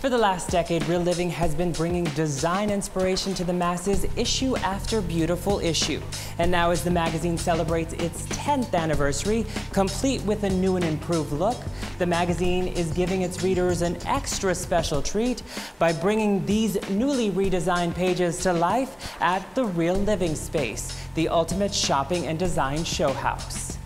For the last decade, Real Living has been bringing design inspiration to the masses issue after beautiful issue. And now as the magazine celebrates its 10th anniversary, complete with a new and improved look, the magazine is giving its readers an extra special treat by bringing these newly redesigned pages to life at the Real Living Space, the ultimate shopping and design show house.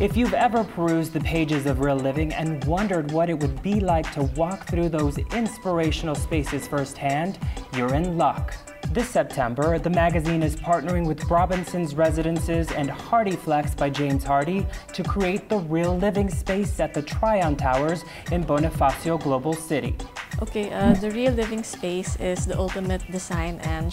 If you've ever perused the pages of Real Living and wondered what it would be like to walk through those inspirational spaces firsthand, you're in luck. This September, the magazine is partnering with Robinson's Residences and HardieFlex by James Hardie to create the Real Living space at the Trion Towers in Bonifacio Global City. Okay, uh, the Real Living Space is the ultimate design and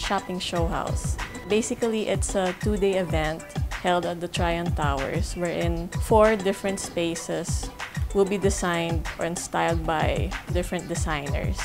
shopping show house. Basically, it's a two-day event held at the Trion Towers, wherein four different spaces will be designed and styled by different designers.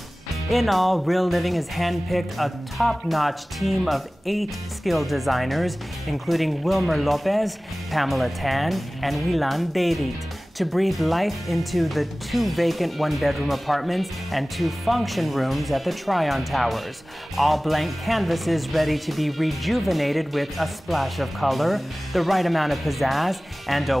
In all, Real Living has handpicked a top-notch team of eight skilled designers, including Wilmer Lopez, Pamela Tan, and Wilan Dayrit to breathe life into the two vacant one-bedroom apartments and two function rooms at the Trion Towers. All blank canvases ready to be rejuvenated with a splash of color, the right amount of pizzazz, and a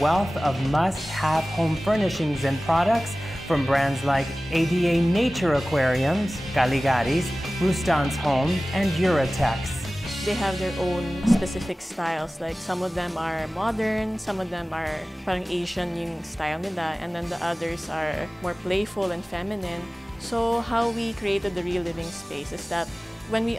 wealth of must-have home furnishings and products from brands like ADA Nature Aquariums, Calligaris, Rustan's Home, and Eurotex. They have their own specific styles. Like some of them are modern, some of them are parang Asian yung style nila, and then the others are more playful and feminine. So how we created the Real Living Space is that when we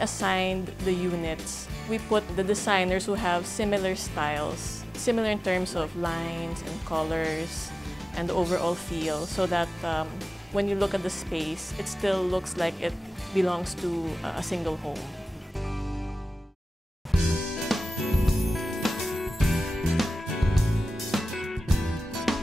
assigned the units, we put the designers who have similar styles, similar in terms of lines and colors and the overall feel, so that um, when you look at the space, it still looks like it belongs to a single home.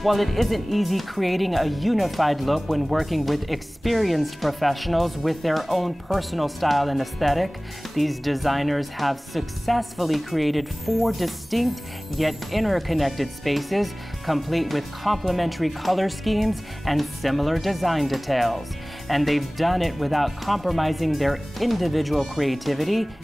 While it isn't easy creating a unified look when working with experienced professionals with their own personal style and aesthetic, these designers have successfully created four distinct yet interconnected spaces, complete with complementary color schemes and similar design details. And they've done it without compromising their individual creativity,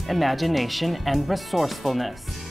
imagination, and resourcefulness.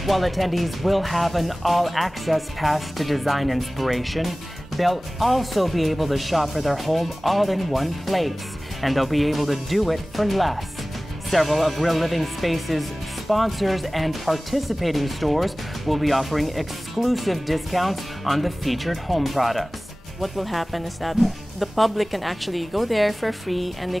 While attendees will have an all-access pass to design inspiration, they'll also be able to shop for their home all in one place, and they'll be able to do it for less. Several of Real Living Space's sponsors and participating stores will be offering exclusive discounts on the featured home products. What will happen is that the public can actually go there for free and they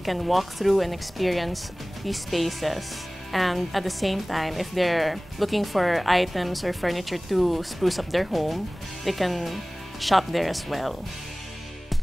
can walk through and experience these spaces and at the same time, if they're looking for items or furniture to spruce up their home, they can shop there as well.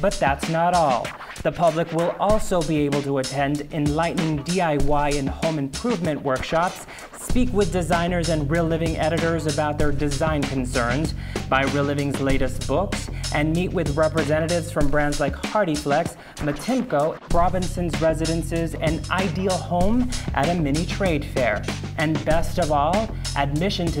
But that's not all. The public will also be able to attend enlightening DIY and home improvement workshops, speak with designers and Real Living editors about their design concerns, buy Real Living's latest books, and meet with representatives from brands like HardieFlex, Matimco, Robinson's Residences, and Ideal Home at a mini trade fair. And best of all, admission to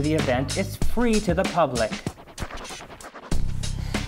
the event is free to the public.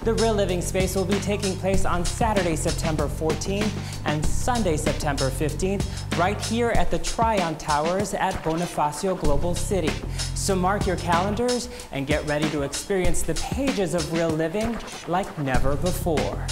The Real Living Space will be taking place on Saturday, September 14th and Sunday, September 15th, right here at the Trion Towers at Bonifacio Global City. So mark your calendars and get ready to experience the pages of Real Living like never before.